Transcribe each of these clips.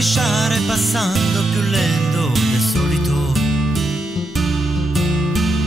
scisciare passando più lento del solito.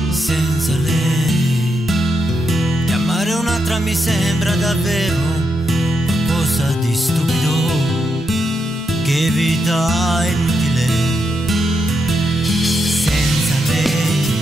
Senza lei, chiamare un'altra mi sembra davvero qualcosa di stupido. Che vita inutile. Senza lei,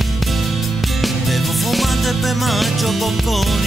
bevo fumante per maggio boccone.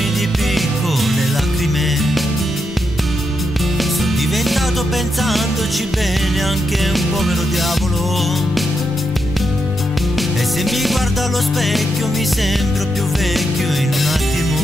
Guardo allo specchio mi sembro più vecchio in un attimo.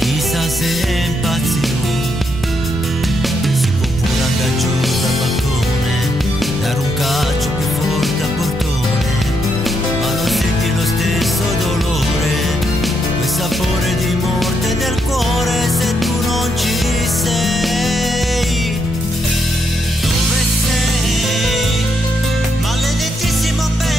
Chissà se impazzirò. Si può pure andare giù dal balcone, dare un calcio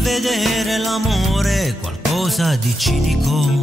vedere l'amore qualcosa di cinico.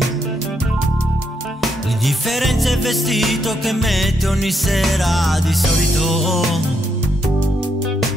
L'indifferenza è vestito che mette ogni sera di solito.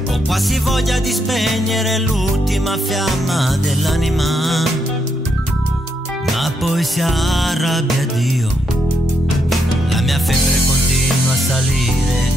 Ho quasi voglia di spegnere l'ultima fiamma dell'anima. Ma poi si arrabbia Dio. La mia febbre continua a salire.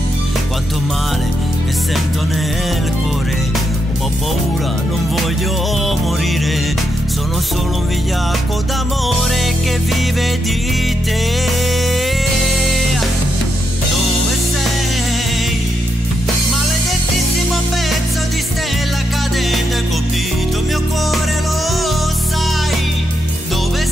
Quanto male che sento nel cuore. Ho paura, non voglio